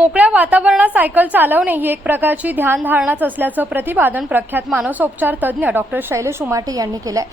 मोकळ्या वातावरणात सायकल चालवणे ही एक प्रकारची ध्यानधारणाच असल्याचं प्रतिपादन प्रख्यात मानसोपचार तज्ज्ञ डॉक्टर शैलेश उमाटे यांनी केलंय.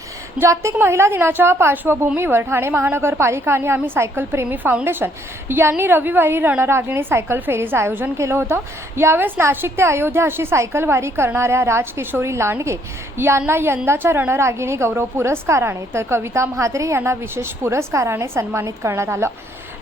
जागतिक महिला दिनाच्या पार्श्वभूमीवर ठाणे महानगरपालिका आणि आम्ही सायकल प्रेमी फाउंडेशन यांनी रविवारी रणरागिणी सायकल फेरीचं आयोजन केलं होतं. यावेळेस नाशिक ते अयोध्या अशी सायकलवारी करणाऱ्या राजकिशोरी लांडगे यांना यंदाच्या रणरागिणी गौरव पुरस्काराने तर कविता म्हात्रे यांना विशेष पुरस्काराने सन्मानित करण्यात आलं.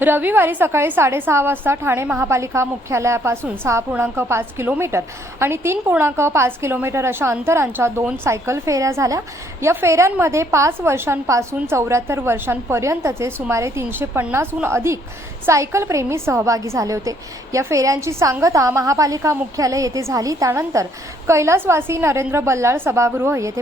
रविवारी सकाळी साडेसहा वाजता ठाणे महापालिका मुख्यालयापासून सहा पूर्णांक पाच किलोमीटर आणि तीन पूर्णांक पाच किलोमीटर अशा अंतरांच्या दोन सायकल फेऱ्या झाल्या. या फेऱ्यांमध्ये पाच वर्षांपासून चौऱ्याहत्तर वर्षांपर्यंतचे सुमारे तीनशे पन्नासहून अधिक सायकलप्रेमी सहभागी झाले होते. या फेऱ्यांची सांगता महापालिका मुख्यालय येथे झाली. त्यानंतर कैलासवासी नरेंद्र बल्लाळ सभागृह येथे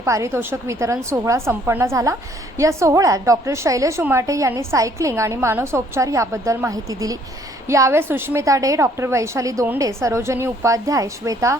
पारितोषिक वितरण सोहळा संपन्न झाला. या सोहळ्यात डॉक्टर शैलेश उमाटे यांनी सायकलिंग आणि मानसोपचार याबद्दल माहिती दिली. यावेळी सुष्मिता डे डॉक्टर वैशाली दोंडे सरोजनी उपाध्याय श्वेता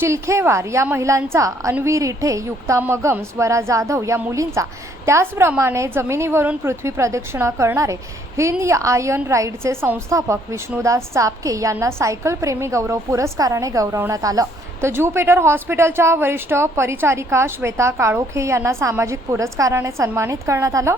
चिलखेवार या महिलांचा अन्वी रिठे युक्ता मगम स्वरा जाधव या मुलींचा. त्याचप्रमाणे जमिनीवरून पृथ्वी प्रदक्षिणा करणारे हिंद आयन राईडचे संस्थापक विष्णुदास चापके यांना सायकलप्रेमी गौरव पुरस्काराने गौरवण्यात आलं. तर ज्युपिटर हॉस्पिटलच्या वरिष्ठ परिचारिका श्वेता काळोखे यांना सामाजिक पुरस्काराने सन्मानित करण्यात आलं.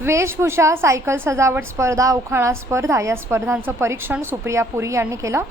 वेशभूषा सायकल सजावट स्पर्धा उखाणा स्पर्धा या स्पर्धांचं परीक्षण सुप्रिया पुरी यांनी केलं.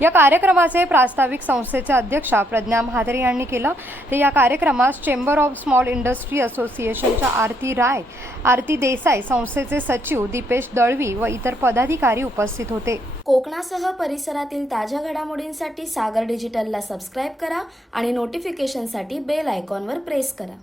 या कार्यक्रमाचे प्रास्ताविक संस्थेचे अध्यक्षा प्रज्ञा म्हादरे यांनी केलं. तर या कार्यक्रमास चेंबर ऑफ स्मॉल इंडस्ट्री असोसिएशनच्या आरती राय आरती देसाई संस्थेचे सचिव दीपेश दळवी व इतर पदाधिकारी उपस्थित होते. कोकणासह परिसरातील ताज्या घडामोडींसाठी सागर डिजिटलला सबस्क्राईब करा आणि नोटिफिकेशनसाठी बेल आयकॉनवर प्रेस करा.